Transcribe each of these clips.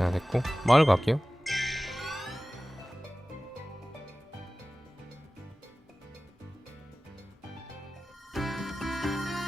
자 됐고. 마을 갈게요.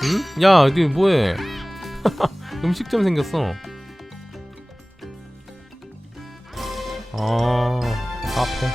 응? 야 어디 뭐해? 음식점 생겼어. 아 카페.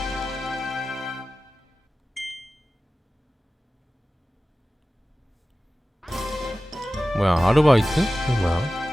뭐야 아르바이트? 뭐야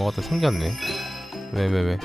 뭐가 더 생겼네 왜 왜 왜,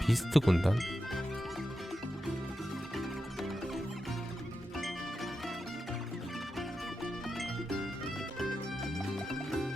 비스트 군단?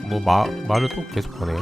뭐 마, 말을 또 계속 하네요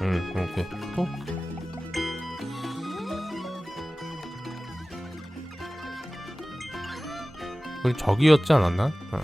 응 오케이 또? 우리 적이었지 않았나? 어.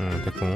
응 됐고.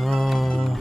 아...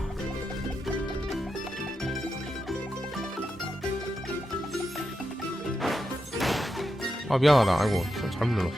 아 미안하다. 아이고 잘- 잘못 눌렀어.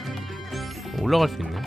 올라갈 수 있네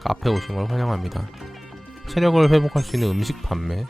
카페 오신 걸 환영합니다. 체력을 회복할 수 있는 음식 판매,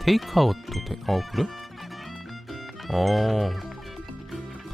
테이크아웃도 돼. 어 그래? 어.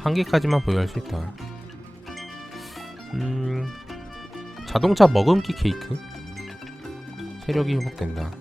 한 개까지만 보유할 수 있다. 음. 자동차 머금기 케이크. 체력이 회복된다.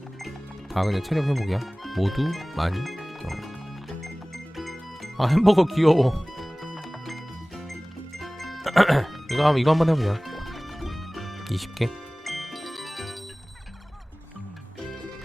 다 그냥 체력 회복이야. 모두 많이. 어. 아 햄버거 귀여워. 이거 한- 이거 한번 해보자. 20개.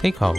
테이크아웃.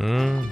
음.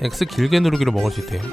X 길게 누르기로 먹을 수 있대요.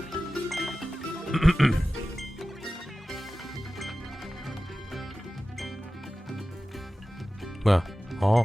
뭐야? 어.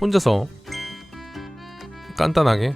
혼자서 간단하게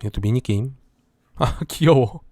이것도 미니게임 아 귀여워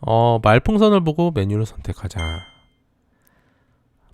어 말풍선을 보고 메뉴를 선택하자.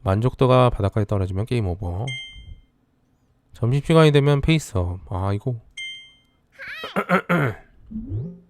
만족도가 바닥까지 떨어지면 게임 오버. 점심시간이 되면 페이스업. 아 이거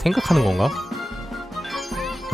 생각하는 건가?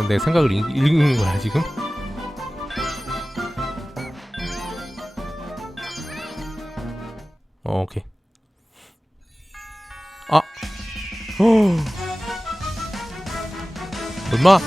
내 생각을 읽, 읽는 거야 지금? 어, 오케이. 아, 어. 얼마?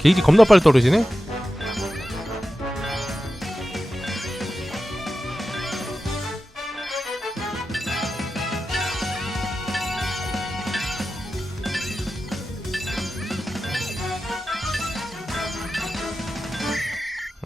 게이지 겁나 빨리 떨어지네.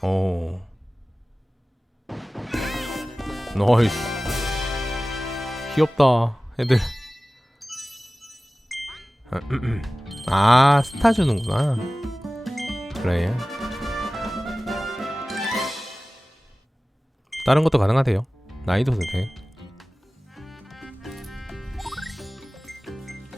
오. 나이스. 귀엽다, 애들. 아, 스타 주는구나. 그래. 다른 것도 가능하대요. 난이도도 돼.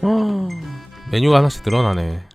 아, 메뉴가 하나씩 늘어나네.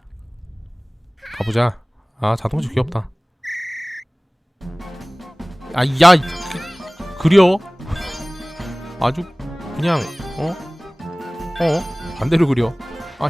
가보자. 아, 자동차 귀엽다. 아, 야, 그, 그려? 아주 그냥 어? 어? 반대로 그려. 아.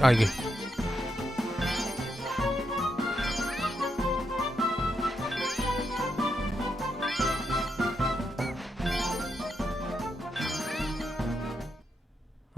아 이게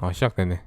아 시작되네.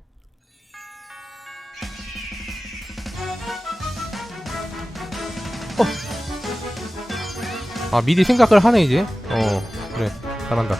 아 미리 생각을 하네 이제? 어 그래. 잘한다.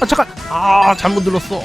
아 잠깐! 아 잘못 눌렀어.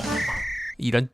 이런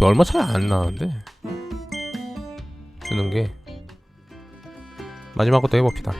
얼마 차이 안 나는데 주는 게 마지막 것도 해봅시다.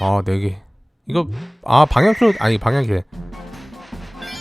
아, 네 개. 이거 아 방향키로 아니 방향키.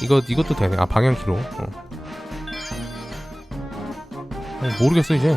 이거 이것도 되네. 아 방향키로. 어. 아니, 모르겠어 이제.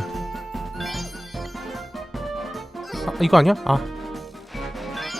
아, 이거 아니야? 아.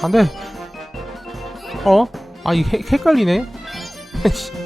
안 돼. 어? 아, 이 헷- 헷갈리네.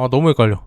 아 너무 헷갈려.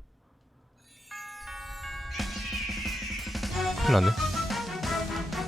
큰일 났네.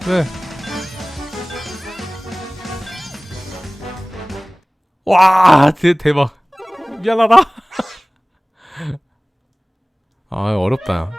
왜? 와 대, 대박. 미안하다. 아 어렵다.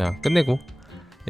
야 끝내고.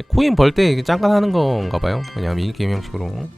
코인 벌때 짱깐 하는 건가 봐요. 그냥 미니게임 형식으로